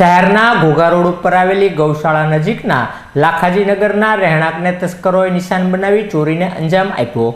શહેરના ઘોઘા રોડ ઉપર આવેલી ગૌશાળા નજીકના લાખાજીનગરના રહેણાંકને તસ્કરોએ નિશાન બનાવી ચોરીને અંજામ આપ્યો.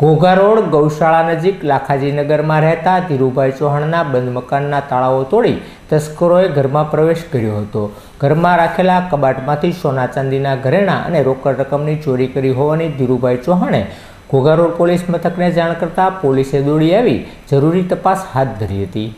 ઘોઘા રોડ ગૌશાળા નજીક લાખાજીનગરમાં રહેતા ધીરુભાઈ ચૌહાણના બંધ મકાનના તાળાઓ તોડી તસ્કરોએ ઘરમાં પ્રવેશ કર્યો હતો. ઘરમાં રાખેલા કબાટમાંથી સોના ચાંદીના ઘરેણાં અને રોકડ રકમની ચોરી કરી હોવાની ધીરુભાઈ ચૌહાણે ઘોઘા રોડ પોલીસ મથકને જાણ કરતા પોલીસે દોડી આવી. જરૂરી તપાસ હાથ ધરી હતી.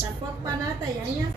હતા તાર પપ્પાના હતા એ અહીંયા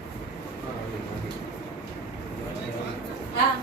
હા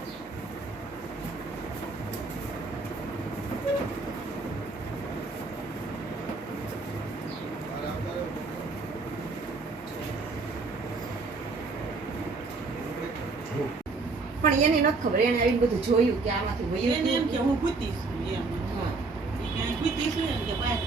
પણ એને ન ખબર એને આવીને બધું જોયું કે આમાંથી વયું એને એમ કે હું છું એમ. હા. એ કે અહીં કૂદી છું એમ કે બહાર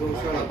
ગૌશાળા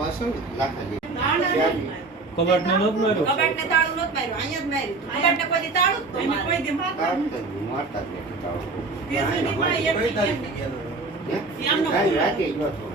ને નોત માર્યો કબાટ ને તાળું નોત માર્યો અહીંયા જ માર્યું. કબાટને કોઈ તાળું તો એને કોઈ દે મારતા મારતા જ તાળું તાવ. સુધી માં એક હે? એમનો કાંઈ રાખે જ નહોતું.